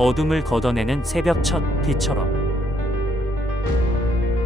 어둠을 걷어내는 새벽 첫 빛처럼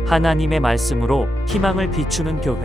하나님의 말씀으로 희망을 비추는 교회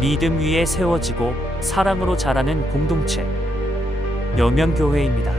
믿음 위에 세워지고 사랑으로 자라는 공동체 여명교회입니다.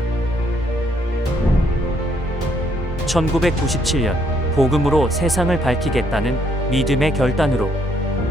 1997년 복음으로 세상을 밝히겠다는 믿음의 결단으로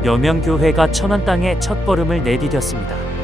여명교회가 천안 땅에 첫 걸음을 내디뎠습니다.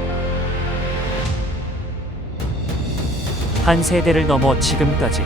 한 세대를 넘어 지금까지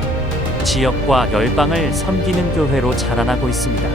지역과 열방을 섬기는 교회로 자라나고 있습니다.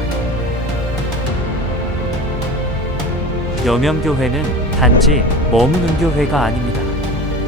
여명교회는 단지 머무는 교회가 아닙니다.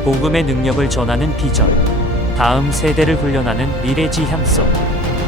복음의 능력을 전하는 비전, 다음 세대를 훈련하는 미래지향성,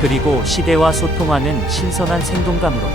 그리고 시대와 소통하는 신선한 생동감으로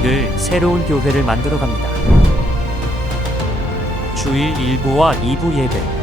늘 새로운 교회를 만들어갑니다. 주일 1부와 2부 예배,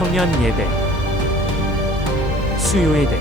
청년 예배, 수요 예배,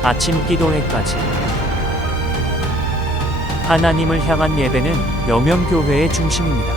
아침 기도회까지 하나님을 향한 예배는 여명교회의 중심입니다.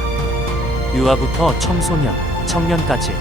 유아부터 청소년, 청년까지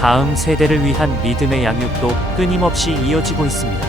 다음 세대를 위한 믿음의 양육도 끊임없이 이어지고 있습니다.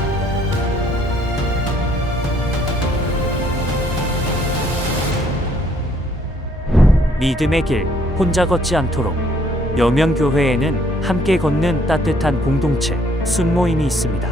믿음의 길 혼자 걷지 않도록 여명교회에는 함께 걷는 따뜻한 공동체 순모임이 있습니다.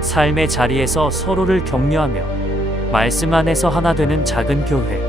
삶의 자리에서 서로를 격려하며 말씀 안에서 하나 되는 작은 교회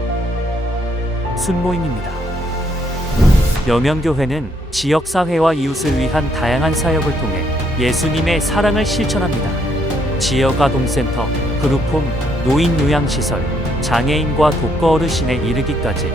순모임입니다. 여명교회는 지역사회와 이웃을 위한 다양한 사역을 통해 예수님의 사랑을 실천합니다. 지역아동센터, 그룹홈, 노인 요양시설, 장애인과 독거 어르신에 이르기까지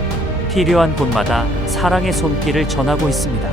필요한 곳마다 사랑의 손길을 전하고 있습니다.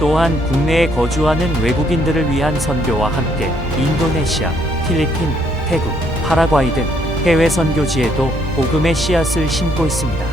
또한 국내에 거주하는 외국인들을 위한 선교와 함께 인도네시아, 필리핀, 태국, 파라과이 등 해외 선교지에도 복음의 씨앗을 심고 있습니다.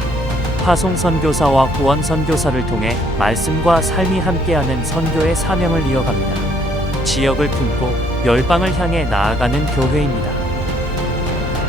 파송 선교사와 후원 선교사를 통해 말씀과 삶이 함께하는 선교의 사명을 이어갑니다. 지역을 품고 열방을 향해 나아가는 교회입니다.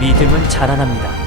믿음은 자라납니다.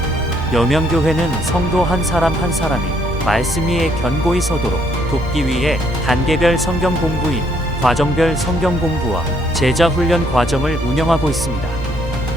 여명교회는 성도 한 사람 한 사람이 말씀 위에 견고히 서도록 돕기 위해 단계별 성경 공부인 과정별 성경 공부와 제자 훈련 과정을 운영하고 있습니다.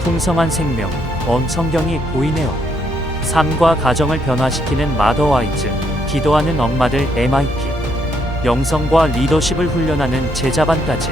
풍성한 생명, 언 성경이 보이네요. 삶과 가정을 변화시키는 마더와이즈, 기도하는 엄마들 MIP, 영성과 리더십을 훈련하는 제자반까지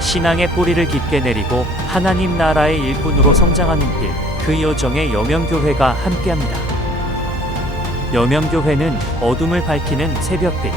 신앙의 뿌리를 깊게 내리고 하나님 나라의 일꾼으로 성장하는 길, 그 여정에 여명교회가 함께합니다. 여명교회는 어둠을 밝히는 새벽빛,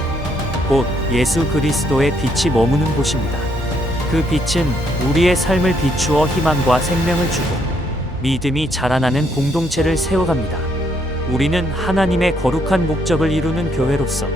곧 예수 그리스도의 빛이 머무는 곳입니다. 그 빛은 우리의 삶을 비추어 희망과 생명을 주고 믿음이 자라나는 공동체를 세워갑니다. 우리는 하나님의 거룩한 목적을 이루는 교회로서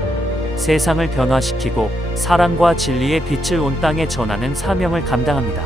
세상을 변화시키고 사랑과 진리의 빛을 온 땅에 전하는 사명을 감당합니다.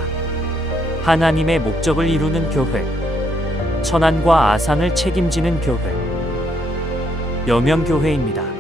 하나님의 목적을 이루는 교회, 천안과 아산을 책임지는 교회, 여명교회입니다.